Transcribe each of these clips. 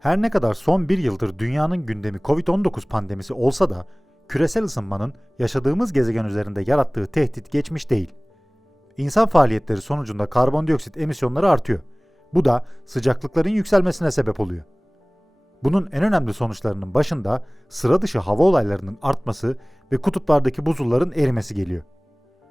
Her ne kadar son bir yıldır dünyanın gündemi Covid-19 pandemisi olsa da küresel ısınmanın yaşadığımız gezegen üzerinde yarattığı tehdit geçmiş değil. İnsan faaliyetleri sonucunda karbondioksit emisyonları artıyor. Bu da sıcaklıkların yükselmesine sebep oluyor. Bunun en önemli sonuçlarının başında sıra dışı hava olaylarının artması ve kutuplardaki buzulların erimesi geliyor.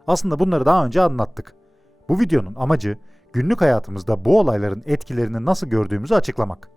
Aslında bunları daha önce anlattık. Bu videonun amacı günlük hayatımızda bu olayların etkilerini nasıl gördüğümüzü açıklamak.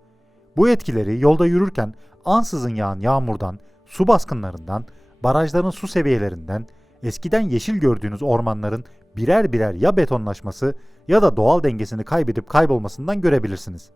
Bu etkileri yolda yürürken ansızın yağan yağmurdan, su baskınlarından, barajların su seviyelerinden, eskiden yeşil gördüğünüz ormanların birer birer ya betonlaşması ya da doğal dengesini kaybedip kaybolmasından görebilirsiniz.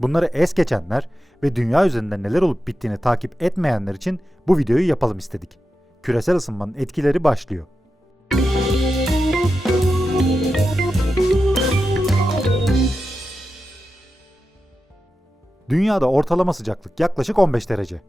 Bunları es geçenler ve dünya üzerinde neler olup bittiğini takip etmeyenler için bu videoyu yapalım istedik. Küresel ısınmanın etkileri başlıyor. Dünyada ortalama sıcaklık yaklaşık 15 derece.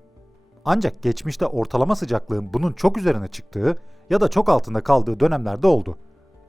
Ancak geçmişte ortalama sıcaklığın bunun çok üzerine çıktığı ya da çok altında kaldığı dönemlerde oldu.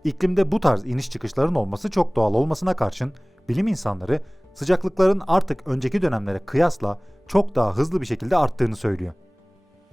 İklimde bu tarz iniş çıkışların olması çok doğal olmasına karşın bilim insanları sıcaklıkların artık önceki dönemlere kıyasla çok daha hızlı bir şekilde arttığını söylüyor.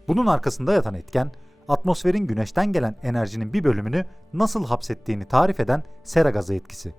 Bunun arkasında yatan etken atmosferin güneşten gelen enerjinin bir bölümünü nasıl hapsettiğini tarif eden sera gazı etkisi.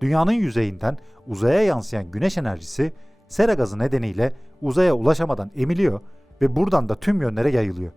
Dünyanın yüzeyinden uzaya yansıyan güneş enerjisi sera gazı nedeniyle uzaya ulaşamadan emiliyor ve buradan da tüm yönlere yayılıyor.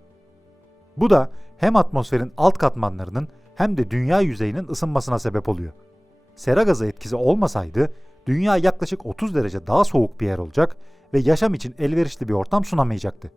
Bu da hem atmosferin alt katmanlarının hem de dünya yüzeyinin ısınmasına sebep oluyor. Sera gazı etkisi olmasaydı dünya yaklaşık 30 derece daha soğuk bir yer olacak ve yaşam için elverişli bir ortam sunamayacaktı.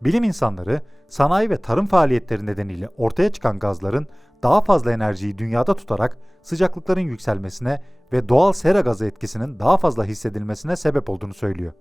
Bilim insanları sanayi ve tarım faaliyetleri nedeniyle ortaya çıkan gazların daha fazla enerjiyi dünyada tutarak sıcaklıkların yükselmesine ve doğal sera gazı etkisinin daha fazla hissedilmesine sebep olduğunu söylüyor.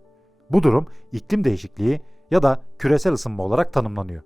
Bu durum iklim değişikliği ya da küresel ısınma olarak tanımlanıyor.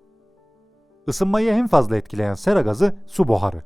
Isınmayı en fazla etkileyen sera gazı su buharı.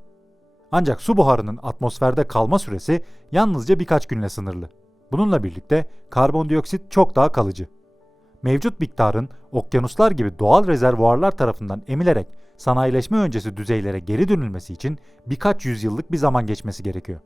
Ancak su buharının atmosferde kalma süresi yalnızca birkaç günle sınırlı. Bununla birlikte karbondioksit çok daha kalıcı. Mevcut miktarın okyanuslar gibi doğal rezervuarlar tarafından emilerek sanayileşme öncesi düzeylere geri dönülmesi için birkaç yüzyıllık bir zaman geçmesi gerekiyor.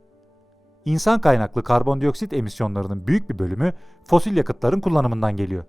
İnsan kaynaklı karbondioksit emisyonlarının büyük bir bölümü fosil yakıtların kullanımından geliyor.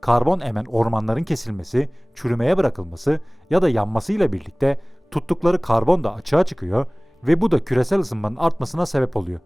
Karbon emen ormanların kesilmesi, çürümeye bırakılması ya da yanmasıyla birlikte tuttukları karbon da açığa çıkıyor ve bu da küresel ısınmanın artmasına sebep oluyor.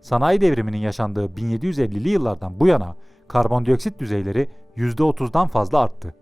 Sanayi devriminin yaşandığı 1750'li yıllardan bu yana karbondioksit düzeyleri %30'dan fazla arttı.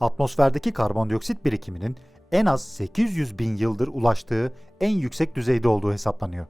Atmosferdeki karbondioksit birikiminin en az 800 bin yıldır ulaştığı en yüksek düzeyde olduğu hesaplanıyor.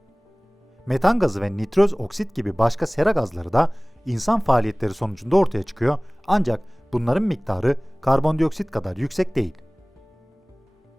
Metan gazı ve nitroz oksit gibi başka sera gazları da insan faaliyetleri sonucunda ortaya çıkıyor ancak bunların miktarı karbondioksit kadar yüksek değil.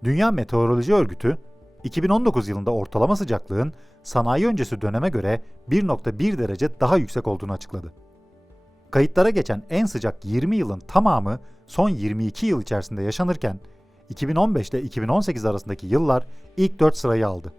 Dünya Meteoroloji Örgütü 2019 yılında ortalama sıcaklığın sanayi öncesi döneme göre 1.1 derece daha yüksek olduğunu açıkladı. Kayıtlara geçen en sıcak 20 yılın tamamı son 22 yıl içerisinde yaşanırken 2015 ile 2018 arasındaki yıllar ilk 4 sırayı aldı.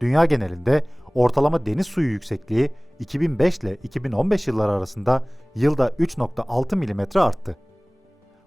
Dünya genelinde ortalama deniz suyu yüksekliği 2005 ile 2015 yılları arasında yılda 3.6 mm arttı.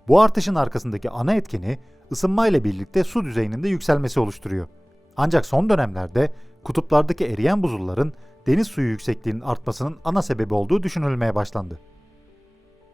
Bu artışın arkasındaki ana etkeni ısınma ile birlikte su düzeyinin de yükselmesi oluşturuyor. Ancak son dönemlerde kutuplardaki eriyen buzulların deniz suyu yüksekliğinin artmasının ana sebebi olduğu düşünülmeye başlandı.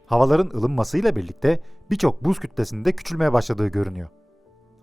Havaların ılınmasıyla birlikte birçok buz kütlesinin de küçülmeye başladığı görünüyor.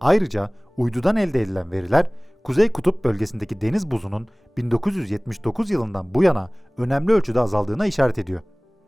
Ayrıca uydudan elde edilen veriler Kuzey Kutup bölgesindeki deniz buzunun 1979 yılından bu yana önemli ölçüde azaldığına işaret ediyor.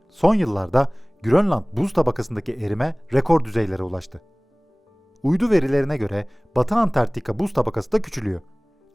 Son yıllarda Grönland buz tabakasındaki erime rekor düzeylere ulaştı. Uydu verilerine göre Batı Antarktika buz tabakası da küçülüyor.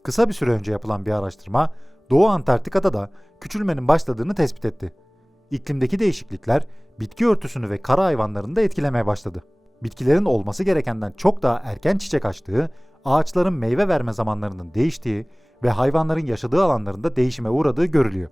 Kısa bir süre önce yapılan bir araştırma Doğu Antarktika'da da küçülmenin başladığını tespit etti. İklimdeki değişiklikler bitki örtüsünü ve kara hayvanlarını da etkilemeye başladı. Bitkilerin olması gerekenden çok daha erken çiçek açtığı, ağaçların meyve verme zamanlarının değiştiği ve hayvanların yaşadığı alanlarında değişime uğradığı görülüyor.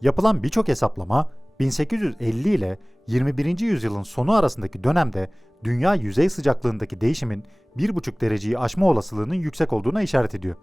Yapılan birçok hesaplama 1850 ile 21. yüzyılın sonu arasındaki dönemde dünya yüzey sıcaklığındaki değişimin 1,5 dereceyi aşma olasılığının yüksek olduğuna işaret ediyor.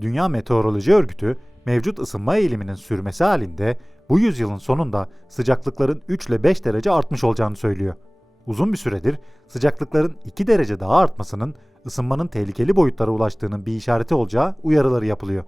Dünya Meteoroloji Örgütü mevcut ısınma eğiliminin sürmesi halinde bu yüzyılın sonunda sıcaklıkların 3 ile 5 derece artmış olacağını söylüyor. Uzun bir süredir sıcaklıkların 2 derece daha artmasının ısınmanın tehlikeli boyutlara ulaştığının bir işareti olacağı uyarıları yapılıyor.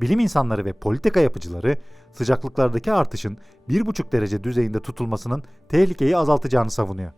Bilim insanları ve politika yapıcıları sıcaklıklardaki artışın 1,5 derece düzeyinde tutulmasının tehlikeyi azaltacağını savunuyor.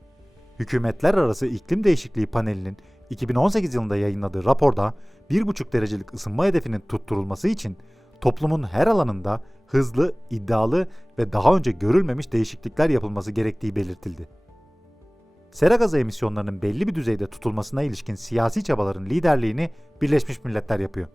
Hükümetler Arası İklim Değişikliği Paneli'nin 2018 yılında yayınladığı raporda 1,5 derecelik ısınma hedefinin tutturulması için toplumun her alanında hızlı, iddialı ve daha önce görülmemiş değişiklikler yapılması gerektiği belirtildi. Sera gazı emisyonlarının belli bir düzeyde tutulmasına ilişkin siyasi çabaların liderliğini Birleşmiş Milletler yapıyor.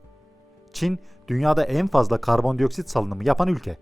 Çin, dünyada en fazla karbondioksit salınımı yapan ülke.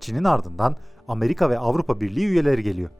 Çin'in ardından Amerika ve Avrupa Birliği üyeleri geliyor.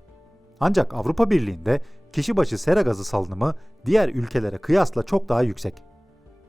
Ancak Avrupa Birliği'nde kişi başı sera gazı salınımı diğer ülkelere kıyasla çok daha yüksek.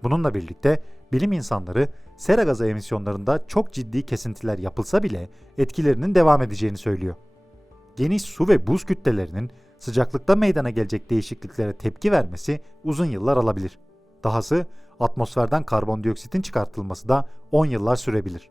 Bununla birlikte bilim insanları sera gazı emisyonlarında çok ciddi kesintiler yapılsa bile etkilerinin devam edeceğini söylüyor. Geniş su ve buz kütlelerinin sıcaklıkta meydana gelecek değişikliklere tepki vermesi uzun yıllar alabilir. Dahası atmosferden karbondioksitin çıkartılması da 10 yıllar sürebilir.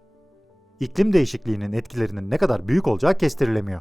İklim değişikliğinin etkilerinin ne kadar büyük olacağı kestirilemiyor.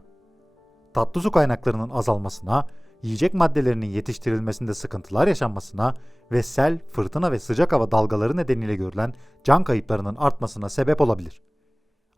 Tatlı su kaynaklarının azalmasına, yiyecek maddelerinin yetiştirilmesinde sıkıntılar yaşanmasına ve sel, fırtına ve sıcak hava dalgaları nedeniyle görülen can kayıplarının artmasına sebep olabilir.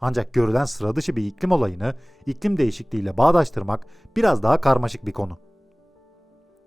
Ancak görülen sıra dışı bir iklim olayını iklim değişikliğiyle bağdaştırmak biraz daha karmaşık bir konu.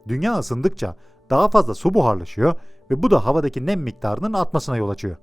Dünya ısındıkça daha fazla su buharlaşıyor ve bu da havadaki nem miktarının artmasına yol açıyor.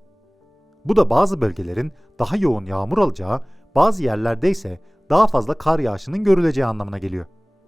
Bu da bazı bölgelerin daha yoğun yağmur alacağı, bazı yerlerde ise daha fazla kar yağışının görüleceği anlamına geliyor.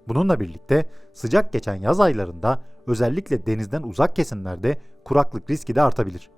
Bununla birlikte sıcak geçen yaz aylarında özellikle denizden uzak kesimlerde kuraklık riski de artabilir.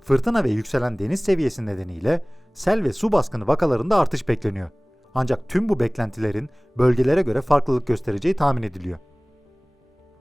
Fırtına ve yükselen deniz seviyesi nedeniyle sel ve su baskını vakalarında artış bekleniyor. Ancak tüm bu beklentilerin bölgelere göre farklılık göstereceği tahmin ediliyor.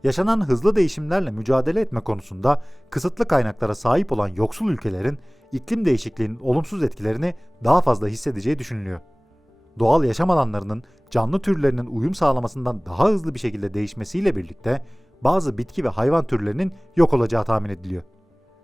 Yaşanan hızlı değişimlerle mücadele etme konusunda kısıtlı kaynaklara sahip olan yoksul ülkelerin iklim değişikliğinin olumsuz etkilerini daha fazla hissedeceği düşünülüyor. Doğal yaşam alanlarının canlı türlerinin uyum sağlamasından daha hızlı bir şekilde değişmesiyle birlikte bazı bitki ve hayvan türlerinin yok olacağı tahmin ediliyor.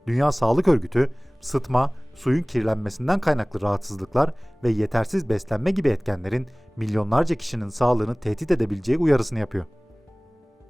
Dünya Sağlık Örgütü, sıtma, suyun kirlenmesinden kaynaklı rahatsızlıklar ve yetersiz beslenme gibi etkenlerin milyonlarca kişinin sağlığını tehdit edebileceği uyarısını yapıyor.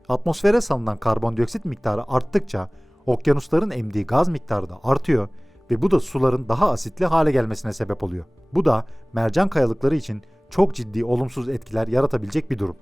Atmosfere salınan karbondioksit miktarı arttıkça okyanusların emdiği gaz miktarı da artıyor ve bu da suların daha asitli hale gelmesine sebep oluyor. Bu da mercan kayalıkları için çok ciddi olumsuz etkiler yaratabilecek bir durum.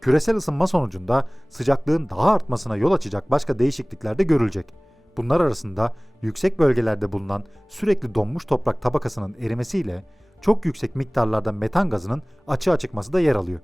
Küresel ısınma sonucunda sıcaklığın daha artmasına yol açacak başka değişiklikler de görülecek. Bunlar arasında yüksek bölgelerde bulunan sürekli donmuş toprak tabakasının erimesiyle çok yüksek miktarlarda metan gazının açığa çıkması da yer alıyor.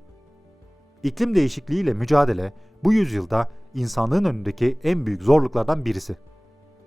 İklim değişikliğiyle mücadele bu yüzyılda insanlığın önündeki en büyük zorluklardan birisi.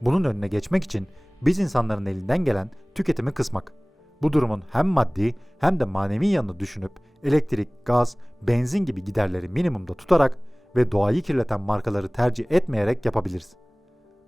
Bunun önüne geçmek için biz insanların elinden gelen tüketimi kısmak. Bu durumun hem maddi hem de manevi yanını düşünüp elektrik, gaz, benzin gibi giderleri minimumda tutarak ve doğayı kirleten markaları tercih etmeyerek yapabiliriz.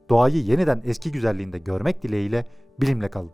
Doğayı yeniden eski güzelliğinde görmek dileğiyle bilimle kalın.